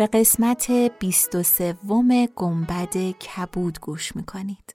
به قسمت 23 گنبد کبود گوش می‌کنید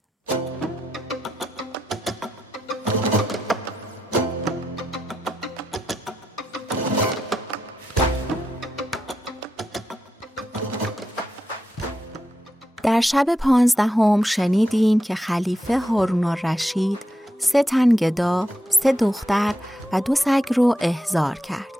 در شب پانزدهم شنیدیم که خلیفه هارون رشید سه تن گدا، سه دختر و دو سگ رو احضار کرد.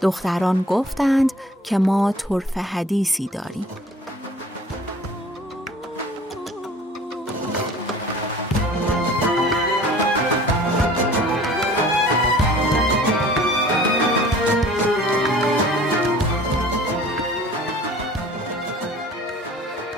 دختران گفتند که ما طرف حدیثی داریم.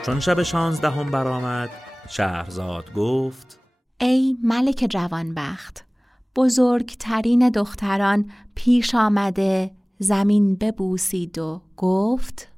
چون شب شانزدهم برآمد شهرزاد گفت ای ملک جوانبخت بزرگترین دختران پیش آمده زمین ببوسید و گفت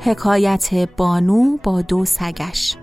حکایت بانو با دو سگش.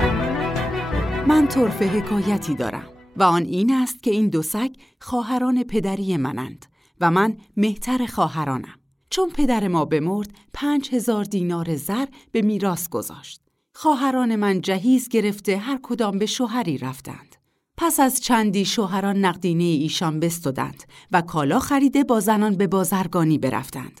من طرف حکایتی دارم و آن این است که این دو سگ خواهران پدری منند و من مهتر خواهرانم. چون پدر ما بمرد پنج هزار دینار زر به میراث گذاشت. خواهران من جهیز گرفته هر کدام به شوهری رفتند. پس از چندی شوهران نقدینه ایشان بستودند و کالا خریده با زنان به بازرگانی برفتند.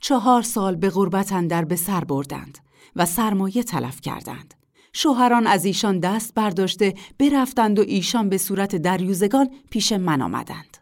چهار سال به غربت اندر به سر بردند و سرمایه تلف کردند. شوهران از ایشان دست برداشته برفتند و ایشان به صورت دریوزگان پیش من آمدند.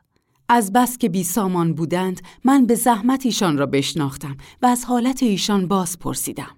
از بس که بی سامان بودند من به زحمت ایشان را بشناختم و از حالت ایشان باز پرسیدم.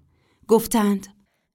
گفتند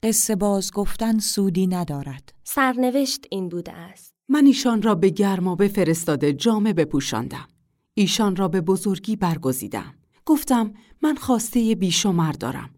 قصه باز گفتن سودی ندارد. سرنوشت این بوده است. من ایشان را به گرمابه فرستاده جامه بپوشاندم. ایشان را به بزرگی برگزیدم. گفتم من خواسته بیشمر دارم.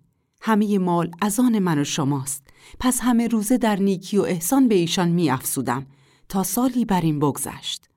همه مال از آن من و شماست. پس همه روزه در نیکی و احسان به ایشان می افسودم تا سالی بر این بگذشت.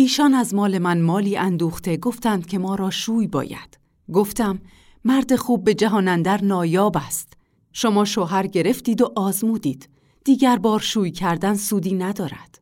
ایشان از مال من مالی اندوخته گفتند که ما را شوی باید. گفتم مرد خوب به جهانندر نایاب است. شما شوهر گرفتید و آزمودید. دیگر بار شوی کردن سودی ندارد.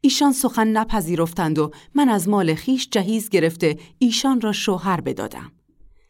ایشان سخن نپذیرفتند و من از مال خیش جهیز گرفته ایشان را شوهر بدادم.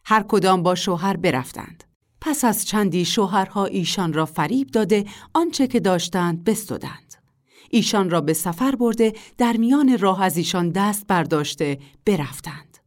هر کدام با شوهر برفتند. پس از چندی شوهرها ایشان را فریب داده آنچه که داشتند بستودند. ایشان را به سفر برده در میان راه از ایشان دست برداشته برفتند.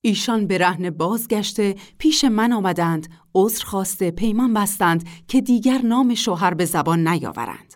ایشان به رهن بازگشته پیش من آمدند عذر خواسته پیمان بستند که دیگر نام شوهر به زبان نیاورند.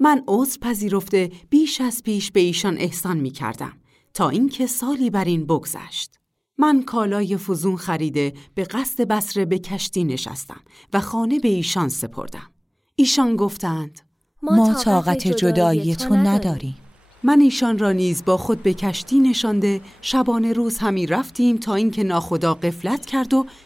من عذر پذیرفته بیش از پیش به ایشان احسان می کردم تا اینکه سالی بر این بگذشت. من کالای فزون خریده به قصد بسره به کشتی نشستم و خانه به ایشان سپردم. ایشان گفتند ما طاقت جدایی تو نداریم. من ایشان را نیز با خود به کشتی نشانده شبانه روز همی رفتیم تا اینکه ناخدا قفلت کرد و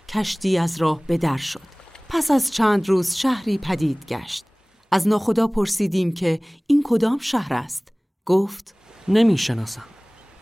کشتی از راه به در شد. پس از چند روز شهری پدید گشت. از ناخدا پرسیدیم که این کدام شهر است؟ گفت نمی‌شناسم.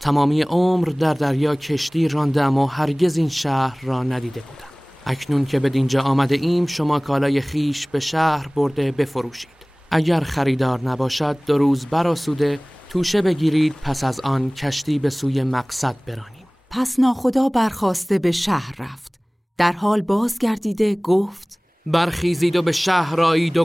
تمامی عمر در دریا کشتی راندم و هرگز این شهر را ندیده بودم اکنون که به دینجا آمده ایم شما کالای خیش به شهر برده بفروشید اگر خریدار نباشد دو روز براسوده توشه بگیرید پس از آن کشتی به سوی مقصد برانیم. پس ناخدا برخواسته به شهر رفت. در حال بازگردیده گفت برخیزید و به شهر رایید و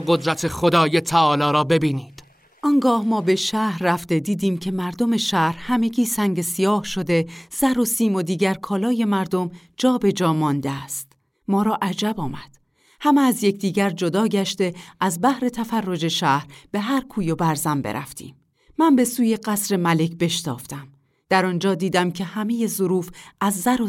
قدرت خدای تعالی را ببینید. آنگاه ما به شهر رفته دیدیم که مردم شهر همگی سنگ سیاه شده زر و سیم و دیگر کالای مردم جا به جا مانده است. ما را عجب آمد. همه از یکدیگر جدا گشته از بحر تفرج شهر به هر کوی و برزن برفتیم. من به سوی قصر ملک بشتافتم. در آنجا دیدم که همه ظروف از زر و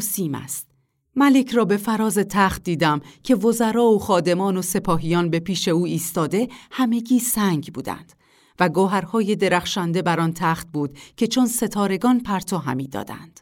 سیم است. ملک را به فراز تخت دیدم که وزرا و خادمان و سپاهیان به پیش او ایستاده همگی سنگ بودند و گوهرهای درخشنده بر آن تخت بود که چون ستارگان پرتو همی دادند.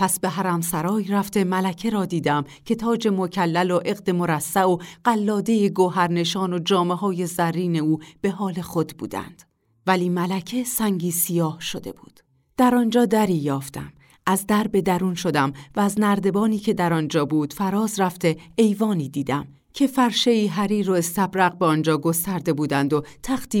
پس به حرم سرای رفته ملکه را دیدم که تاج مکلل و عقد مرصع و قلاده گوهرنشان و جامعه های زرین او به حال خود بودند. ولی ملکه سنگی سیاه شده بود. در آنجا دری یافتم. از در به درون شدم و از نردبانی که در آنجا بود فراز رفته ایوانی دیدم که فرشه حریر و استبرق به آنجا گسترده بودند و تختی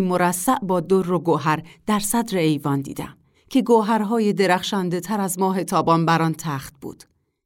مرصع با در و گوهر در صدر ایوان دیدم که گوهرهای درخشنده تر از ماه تابان بر آن تخت بود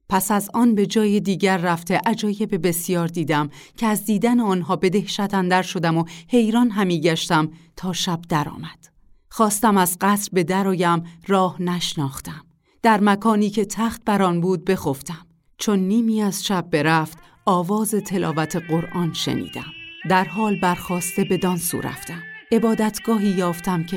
پس از آن به جای دیگر رفته عجایب بسیار دیدم که از دیدن آنها به دهشت اندر شدم و حیران همی گشتم تا شب درآمد. خواستم از قصر به درایم راه نشناختم. در مکانی که تخت بر آن بود بخفتم. چون نیمی از شب برفت آواز تلاوت قرآن شنیدم. در حال برخواسته به سو رفتم. عبادتگاهی یافتم که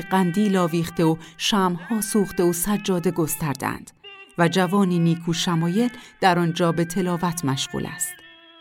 قندیل آویخته و شمها سوخته و سجاده گستردند و جوانی نیکو شمایل در آنجا به تلاوت مشغول است.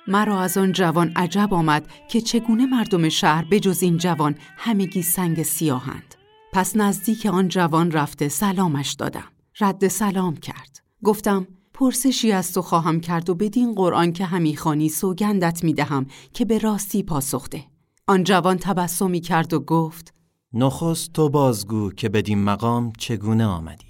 مرا از آن جوان عجب آمد که چگونه مردم شهر بجز این جوان همگی سنگ سیاهند. پس نزدیک آن جوان رفته سلامش دادم. رد سلام کرد. گفتم پرسشی از تو خواهم کرد و بدین قرآن که همیخانی سوگندت می دهم که به راستی پاسخته. آن جوان تبسمی کرد و گفت نخست تو بازگو که بدین مقام چگونه آمدی؟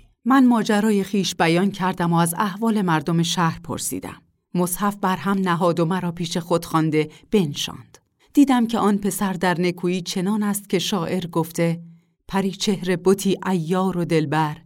من ماجرای خیش بیان کردم و از احوال مردم شهر پرسیدم. مصحف بر هم نهاد و مرا پیش خود خوانده بنشاند. دیدم که آن پسر در نکویی چنان است که شاعر گفته پری چهره بوتی ایار و دلبر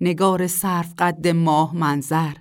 نگار صرف قد ماه منظر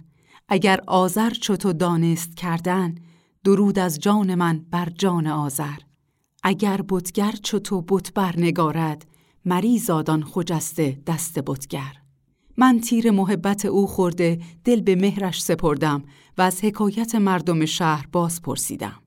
اگر آذر چو دانست کردن درود از جان من بر جان آذر اگر بتگر چو تو بت بر نگارد مریض آدان خجسته دست بتگر. من تیر محبت او خورده دل به مهرش سپردم و از حکایت مردم شهر باز پرسیدم.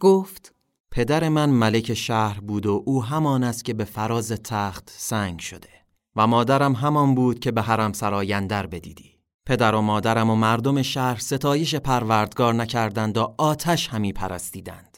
گفت پدر من ملک شهر بود و او همان است که به فراز تخت سنگ شده و مادرم همان بود که به حرم سرایندر بدیدی. پدر و مادرم و مردم شهر ستایش پروردگار نکردند و آتش همی پرستیدند.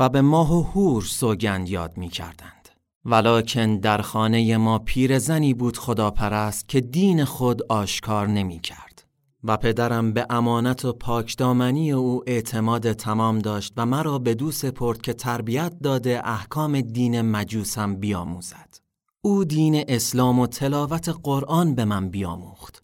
و به ماه و هور سوگند یاد می کردند. ولیکن در خانه ما پیرزنی بود خداپرست که دین خود آشکار نمی کرد. و پدرم به امانت و پاکدامنی او اعتماد تمام داشت و مرا به دو سپرد که تربیت داده احکام دین مجوسم بیاموزد. او دین اسلام و تلاوت قرآن به من بیاموخت.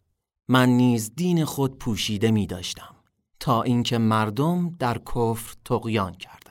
من نیز دین خود پوشیده می داشتم تا اینکه مردم در کفر تقیان کردند.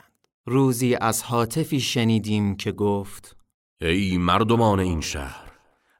روزی از حاطفی شنیدیم که گفت ای مردمان این شهر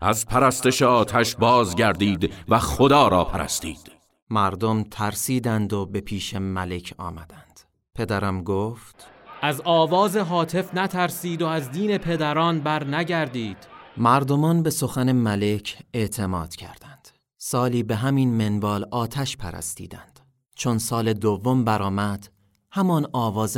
از پرستش آتش بازگردید و خدا را پرستید. مردم ترسیدند و به پیش ملک آمدند. پدرم گفت از آواز حاطف نترسید و از دین پدران بر نگردید. مردمان به سخن ملک اعتماد کردند. سالی به همین منوال آتش پرستیدند. چون سال دوم برآمد همان آواز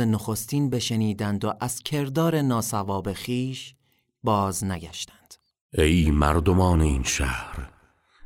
نخستین بشنیدند و از کردار ناسواب خیش باز نگشتند. ای مردمان این شهر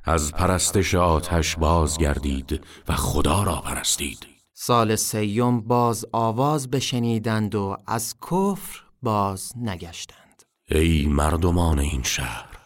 از پرستش آتش باز گردید و خدا را پرستید. سال سیوم باز آواز بشنیدند و از کفر باز نگشتند. ای مردمان این شهر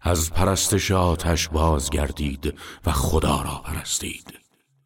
از پرستش آتش باز گردید و خدا را پرستید.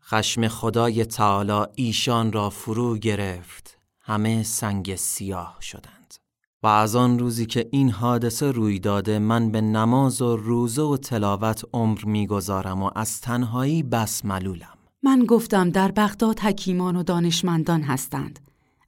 خشم خدای تعالی ایشان را فرو گرفت. همه سنگ سیاه شدند. و از آن روزی که این حادثه روی داده من به نماز و روزه و تلاوت عمر می‌گذارم و از تنهایی بس ملولم. من گفتم در بغداد حکیمان و دانشمندان هستند.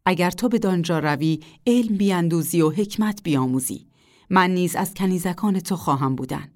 اگر تو به دانجا روی علم بیاندوزی و حکمت بیاموزی. من نیز از کنیزکان تو خواهم بودن.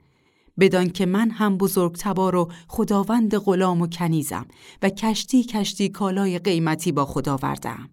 بدان که من هم بزرگ تبار و خداوند غلام و کنیزم و کشتی کشتی کالای قیمتی با خدا وردم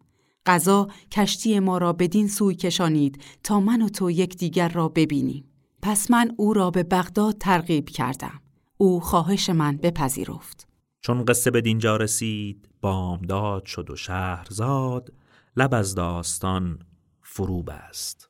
قضا کشتی ما را بدین سوی کشانید تا من و تو یکدیگر را ببینیم. پس من او را به بغداد ترغیب کردم. او خواهش من بپذیرفت. چون قصه به دینجا رسید بامداد شد و شهرزاد لب از داستان فرو بست